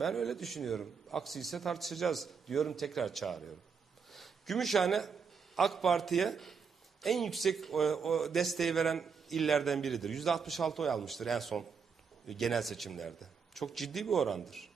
Ben öyle düşünüyorum. Aksi ise tartışacağız diyorum tekrar çağırıyorum. Gümüşhane AK Parti'ye en yüksek o desteği veren illerden biridir. Yüzde 66 oy almıştır en son genel seçimlerde. Çok ciddi bir orandır.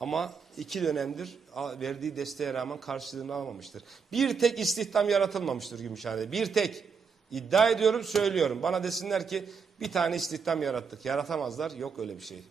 Ama iki dönemdir verdiği desteğe rağmen karşılığını almamıştır. Bir tek istihdam yaratılmamıştır Gümüşhane'de. Bir tek. İddia ediyorum söylüyorum. Bana desinler ki bir tane istihdam yarattık. Yaratamazlar. Yok öyle bir şey.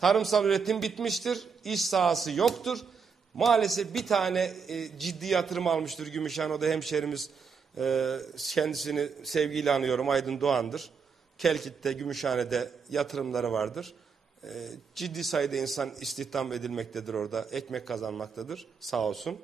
Tarımsal üretim bitmiştir. İş sahası yoktur. Maalesef bir tane e, ciddi yatırım almıştır Gümüşhane. O da hemşerimiz e, kendisini sevgiyle anıyorum Aydın Doğan'dır. Kelkit'te, Gümüşhane'de yatırımları vardır. E, ciddi sayıda insan istihdam edilmektedir orada. Ekmek kazanmaktadır. Sağ olsun.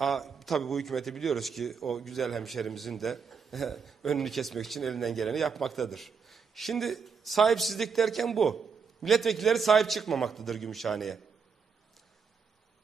Aa, tabii bu hükümeti biliyoruz ki o güzel hemşerimizin de önünü kesmek için elinden geleni yapmaktadır. Şimdi sahipsizlik derken bu. Milletvekilleri sahip çıkmamaktadır Gümüşhane'ye.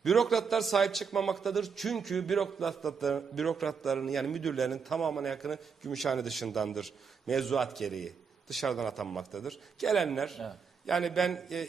Bürokratlar sahip çıkmamaktadır. Çünkü bürokratlar, bürokratların yani müdürlerinin tamamına yakını Gümüşhane dışındandır. Mevzuat gereği. Dışarıdan atanmaktadır. Gelenler evet. yani ben e,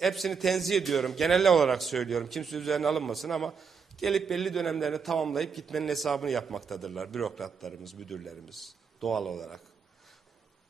hepsini tenzih ediyorum. Genel olarak söylüyorum. Kimse üzerine alınmasın ama gelip belli dönemlerini tamamlayıp gitmenin hesabını yapmaktadırlar. Bürokratlarımız, müdürlerimiz doğal olarak.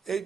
E,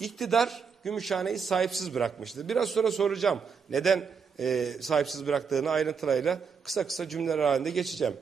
iktidar Gümüşhane'yi sahipsiz bırakmıştır. Biraz sonra soracağım. Neden e, sahipsiz bıraktığını ayrıntılarıyla kısa kısa cümleler halinde geçeceğim.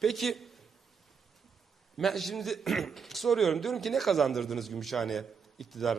Peki ben şimdi soruyorum. Diyorum ki ne kazandırdınız Gümüşhane'ye iktidar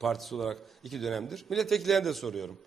partisi olarak iki dönemdir? Milletvekillerine de soruyorum.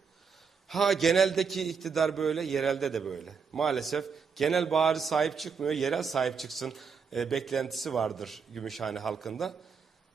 Ha geneldeki iktidar böyle, yerelde de böyle. Maalesef genel bağırı sahip çıkmıyor, yerel sahip çıksın e, beklentisi vardır Gümüşhane halkında.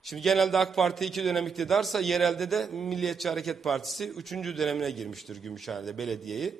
Şimdi genelde AK Parti iki dönem iktidarsa yerelde de Milliyetçi Hareket Partisi üçüncü dönemine girmiştir Gümüşhane'de belediyeyi.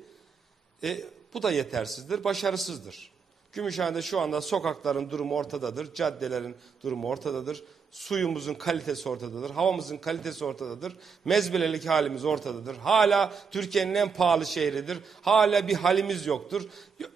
E, bu da yetersizdir, başarısızdır. Gümüşhane'de şu anda sokakların durumu ortadadır, caddelerin durumu ortadadır. Suyumuzun kalitesi ortadadır, havamızın kalitesi ortadadır. Mezbelelik halimiz ortadadır. Hala Türkiye'nin en pahalı şehridir. Hala bir halimiz yoktur.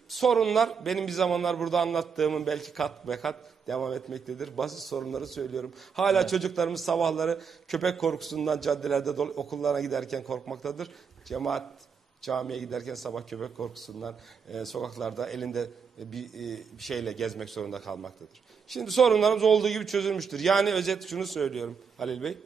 Sorunlar benim bir zamanlar burada anlattığımın belki kat be kat devam etmektedir. Basit sorunları söylüyorum. Hala evet. çocuklarımız sabahları köpek korkusundan caddelerde okullarına giderken korkmaktadır. Cemaat camiye giderken sabah köpek korkusundan e, sokaklarda elinde bir, e, bir şeyle gezmek zorunda kalmaktadır. Şimdi sorunlarımız olduğu gibi çözülmüştür. Yani özet şunu söylüyorum Halil Bey.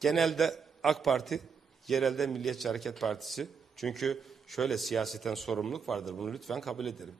Genelde AK Parti, yerelde Milliyetçi Hareket Partisi. Çünkü şöyle siyaseten sorumluluk vardır. Bunu lütfen kabul edelim.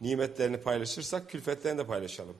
Nimetlerini paylaşırsak külfetlerini de paylaşalım.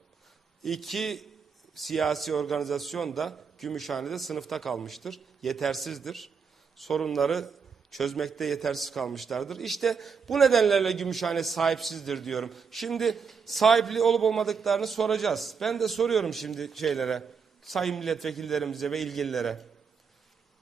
İki siyasi organizasyon da Gümüşhane'de sınıfta kalmıştır. Yetersizdir. Sorunları çözmekte yetersiz kalmışlardır. İşte bu nedenlerle Gümüşhane sahipsizdir diyorum. Şimdi sahipli olup olmadıklarını soracağız. Ben de soruyorum şimdi şeylere, sayın milletvekillerimize ve ilgililere.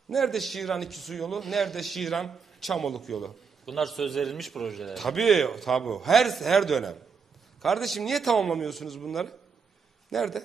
Nerede Şiran iki su yolu? Nerede Şiran Çamoluk yolu? Bunlar söz verilmiş projeler. Tabii tabii. Her, her dönem. Kardeşim niye tamamlamıyorsunuz bunları? Nerede?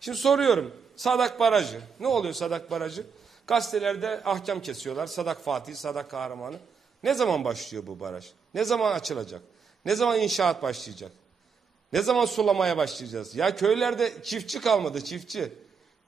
Şimdi soruyorum. Sadak Barajı. Ne oluyor Sadak Barajı? Gazetelerde ahkam kesiyorlar. Sadak Fatih, Sadak Kahramanı. Ne zaman başlıyor bu baraj? Ne zaman açılacak? Ne zaman inşaat başlayacak? Ne zaman sulamaya başlayacağız? Ya köylerde çiftçi kalmadı, çiftçi.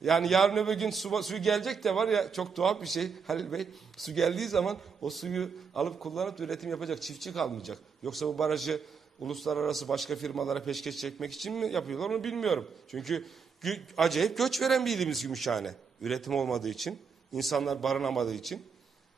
Yani yarın öbür gün su, su gelecek de var ya çok tuhaf bir şey Halil Bey. Su geldiği zaman o suyu alıp kullanıp üretim yapacak çiftçi kalmayacak. Yoksa bu barajı uluslararası başka firmalara peşkeş çekmek için mi yapıyorlar onu bilmiyorum. Çünkü acayip göç veren bir ilimiz Gümüşhane. Üretim olmadığı için, insanlar barınamadığı için,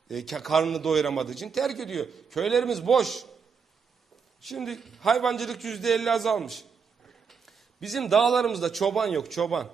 e, karnını doyuramadığı için terk ediyor. Köylerimiz boş. Şimdi hayvancılık yüzde elli azalmış. Bizim dağlarımızda çoban yok çoban.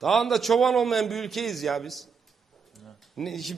Dağında çoban olmayan bir ülkeyiz ya biz.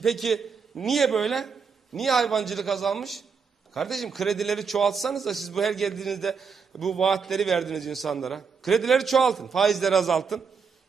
Peki niye böyle? Niye hayvancılık azalmış? Kardeşim kredileri çoğaltsanız da siz bu her geldiğinizde bu vaatleri verdiniz insanlara. Kredileri çoğaltın, faizleri azaltın.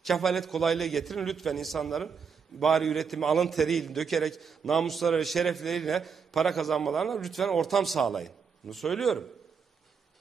Kefalet kolaylığı getirin lütfen insanların bari üretimi alın teriyle dökerek namusları şerefleriyle para kazanmalarına lütfen ortam sağlayın. Bunu söylüyorum.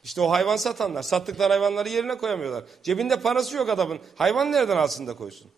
İşte o hayvan satanlar sattıkları hayvanları yerine koyamıyorlar. Cebinde parası yok adamın. Hayvan nereden alsın da koysun?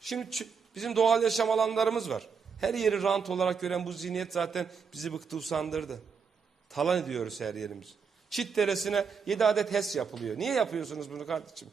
Şimdi bizim doğal yaşam alanlarımız var. Her yeri rant olarak gören bu zihniyet zaten bizi bıktı usandırdı. Talan ediyoruz her yerimiz. Çit deresine 7 adet HES yapılıyor. Niye yapıyorsunuz bunu kardeşim?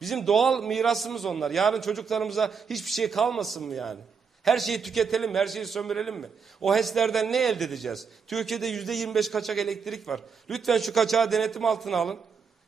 Bizim doğal mirasımız onlar. Yarın çocuklarımıza hiçbir şey kalmasın mı yani? Her şeyi tüketelim? Her şeyi sömürelim mi? O HES'lerden ne elde edeceğiz? Türkiye'de yüzde 25 kaçak elektrik var. Lütfen şu kaçağı denetim altına alın.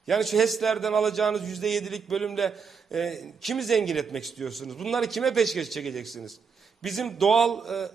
Yani şu HES'lerden alacağınız yüzde yedilik bölümle e, kimi zengin etmek istiyorsunuz? Bunları kime peşkeş çekeceksiniz? Bizim doğal e,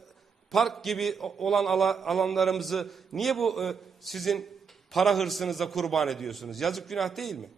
park gibi olan ala- alanlarımızı niye bu e, sizin para hırsınıza kurban ediyorsunuz? Yazık günah değil mi?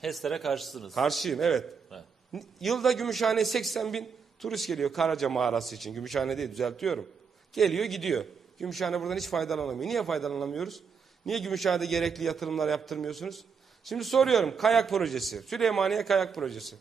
HES'lere karşısınız. Karşıyım evet. Evet. Yılda Gümüşhane'ye 80 bin turist geliyor Karaca mağarası için. Gümüşhane değil düzeltiyorum. Geliyor gidiyor. Gümüşhane buradan hiç faydalanamıyor. Niye faydalanamıyoruz? Niye Gümüşhane'de gerekli yatırımlar yaptırmıyorsunuz? Şimdi soruyorum kayak projesi. Süleymaniye kayak projesi.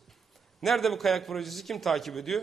Nerede bu kayak projesi? Kim takip ediyor?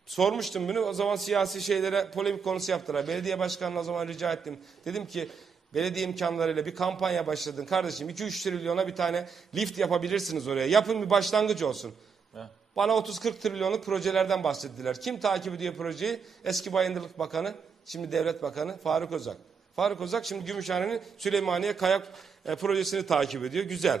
Sormuştum bunu. O zaman siyasi şeylere polemik konusu yaptılar. Belediye başkanına o zaman rica ettim. Dedim ki belediye imkanlarıyla bir kampanya başladın. Kardeşim 2-3 trilyona bir tane lift yapabilirsiniz oraya. Yapın bir başlangıç olsun. Evet. Bana 30-40 trilyonluk projelerden bahsettiler. Kim takip ediyor projeyi? Eski Bayındırlık Bakanı, şimdi Devlet Bakanı Faruk Özak. Faruk Özak şimdi Gümüşhane'nin Süleymaniye kayak e, projesini takip ediyor. Güzel.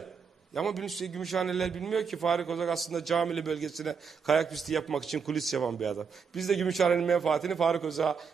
Ama Gümüşhaneliler bilmiyor ki Faruk Özak aslında Camili bölgesine kayak pisti yapmak için kulis yapan bir adam. Biz de Gümüşhane'nin menfaatini Faruk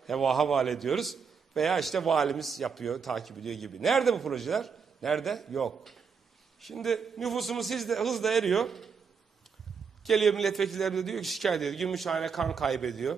heva havale ediyoruz. Veya işte valimiz yapıyor, takip ediyor gibi. Nerede bu projeler? Nerede? Yok. Şimdi nüfusumuz hızla, hızla eriyor. Geliyor milletvekilleri de diyor ki şikayet ediyor. Gümüşhane kan kaybediyor.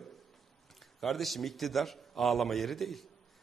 Kardeşim iktidar ağlama yeri değil.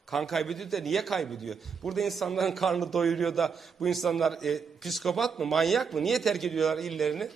Kan kaybediyor da niye kaybediyor? Burada insanların karnını doyuruyor da bu insanlar e, psikopat mı, manyak mı? Niye terk ediyorlar illerini?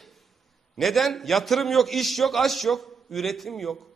Neden? Yatırım yok, iş yok, aş yok, üretim yok.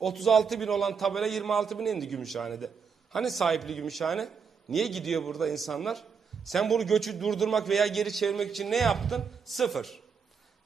36 bin olan tabela 26 bin indi Gümüşhane'de. Hani sahipli Gümüşhane? Niye gidiyor burada insanlar? Sen bunu göçü durdurmak veya geri çevirmek için ne yaptın? Sıfır.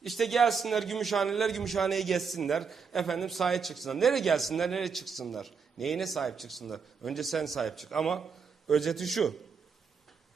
İşte gelsinler Gümüşhaneliler Gümüşhane'ye gezsinler. Efendim sahip çıksınlar. Nereye gelsinler, nereye çıksınlar? Neyine sahip çıksınlar? Önce sen sahip çık. Ama özeti şu.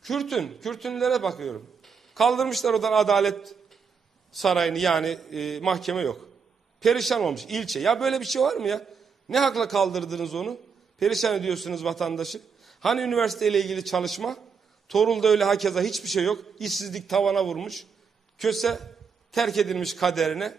Kürtün, Kürtünlere bakıyorum. Kaldırmışlar oradan adalet sarayını yani e, mahkeme yok. Perişan olmuş ilçe. Ya böyle bir şey var mı ya? Ne hakla kaldırdınız onu? Perişan ediyorsunuz vatandaşı. Hani üniversiteyle ilgili çalışma? Torul'da öyle hakeza hiçbir şey yok. İşsizlik tavana vurmuş. Köse terk edilmiş kaderine.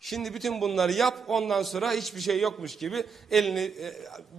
Şimdi bütün bunları yap ondan sonra hiçbir şey yokmuş gibi elini e,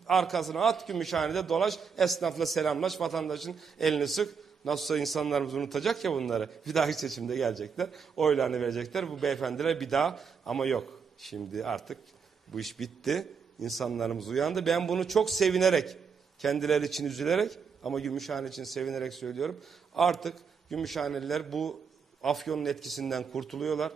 arkasına at gümüşhanede dolaş esnafla selamlaş vatandaşın elini sık. Nasılsa insanlarımız unutacak ya bunları. Bir dahaki seçimde gelecekler. Oylarını verecekler. Bu beyefendiler bir daha ama yok. Şimdi artık bu iş bitti. İnsanlarımız uyandı. Ben bunu çok sevinerek, kendileri için üzülerek ama Gümüşhane için sevinerek söylüyorum. Artık Gümüşhaneliler bu afyonun etkisinden kurtuluyorlar.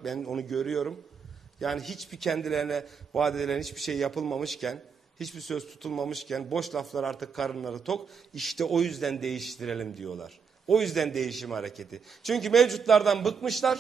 Ben onu görüyorum. Yani hiçbir kendilerine vaat edilen hiçbir şey yapılmamışken, hiçbir söz tutulmamışken boş laflar artık karınları tok. İşte o yüzden değiştirelim diyorlar. O yüzden değişim hareketi. Çünkü mevcutlardan bıkmışlar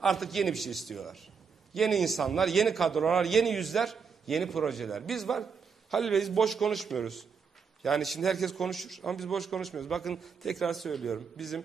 artık yeni bir şey istiyorlar. Yeni insanlar, yeni kadrolar, yeni yüzler, yeni projeler. Biz var Halil Bey biz boş konuşmuyoruz. Yani şimdi herkes konuşur ama biz boş konuşmuyoruz. Bakın tekrar söylüyorum. Bizim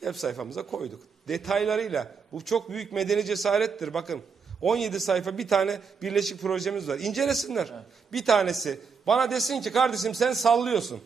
web sayfamıza koyduk. Detaylarıyla. Bu çok büyük medeni cesarettir. Bakın 17 sayfa bir tane birleşik projemiz var. İncelesinler. Bir tanesi bana desin ki kardeşim sen sallıyorsun.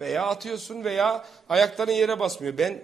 Veya atıyorsun veya ayakların yere basmıyor. Ben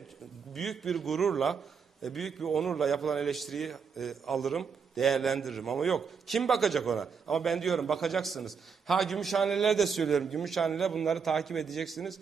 büyük bir gururla, e, büyük bir onurla yapılan eleştiriyi e, alırım, değerlendiririm. Ama yok. Kim bakacak ona? Ama ben diyorum bakacaksınız. Ha Gümüşhaneliler de söylüyorum. Gümüşhaneliler bunları takip edeceksiniz.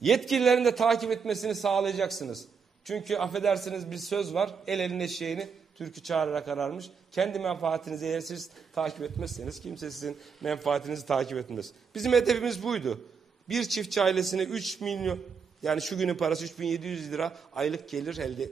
Yetkililerin de takip etmesini sağlayacaksınız. Çünkü affedersiniz bir söz var. El elin eşeğini türkü çağırarak ararmış. Kendi menfaatinizi eğer siz takip etmezseniz kimse sizin menfaatinizi takip etmez. Bizim hedefimiz buydu. Bir çiftçi ailesine 3 milyon yani şu günün parası 3700 lira aylık gelir elde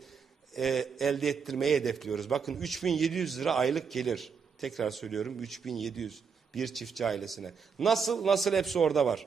e, elde ettirmeyi hedefliyoruz. Bakın 3700 lira aylık gelir. Tekrar söylüyorum 3700 bir çiftçi ailesine. Nasıl? Nasıl hepsi orada var.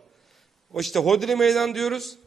O işte Hodri Meydan diyoruz.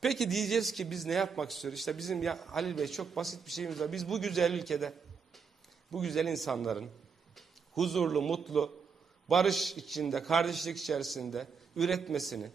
Peki diyeceğiz ki biz ne yapmak istiyoruz? İşte bizim ya Halil Bey çok basit bir şeyimiz var. Biz bu güzel ülkede bu güzel insanların huzurlu, mutlu, barış içinde, kardeşlik içerisinde üretmesini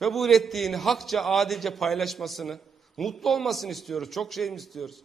ve bu ürettiğini hakça, adilce paylaşmasını, mutlu olmasını istiyoruz. Çok şey istiyoruz.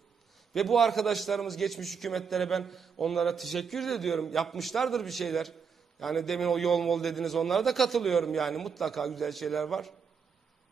Ve bu arkadaşlarımız geçmiş hükümetlere ben onlara teşekkür de ediyorum. Yapmışlardır bir şeyler. Yani demin o yol mol dediniz onlara da katılıyorum yani mutlaka güzel şeyler var.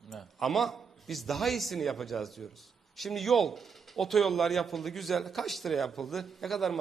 Evet. Ama biz daha iyisini yapacağız diyoruz. Şimdi yol, otoyollar yapıldı güzel. Kaç lira yapıldı? Ne kadar